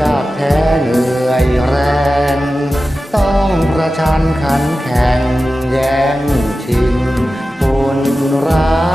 ยากแท้เหนื่อยแรง ต้องประชันขันแข่งแย่งชิงคนรัก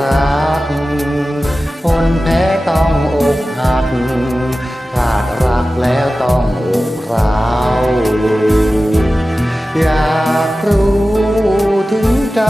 รัก คนแพ้ต้องอกหักพลาดรักแล้วต้องอกร้าวอยากรู้ถึงใจ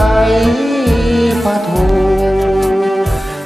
พระทู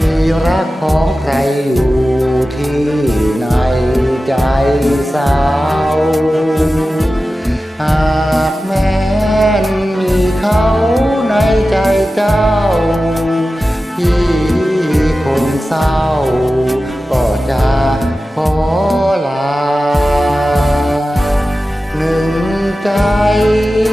มีรักของใครอยู่ที่ในใจสาว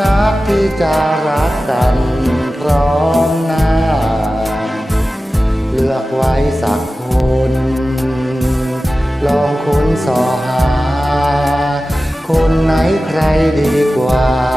นักที่จะรักกันพร้อมหน้า เลือกไว้สักคน ลองค้นสอหา คนไหนใครดีกว่า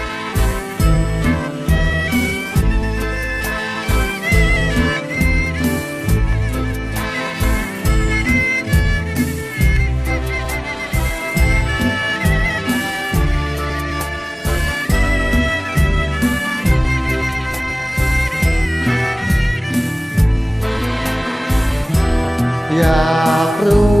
อยากรู้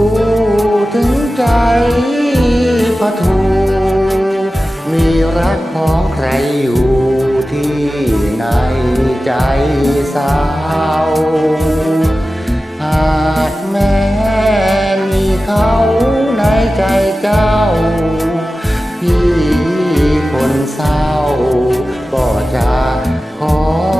ถึงใจพระทูมีรักของใครอยู่ที่ในใจสาวหากแม้มีเขาในใจเจ้า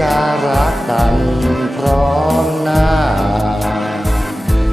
จะรักกันพร้อมหน้า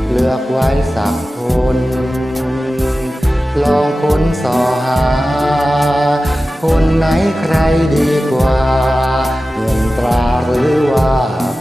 เลือกไว้สักคน ลองค้นสอหา คนไหนใครดีกว่า เงินตราหรือว่า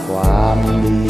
ความดี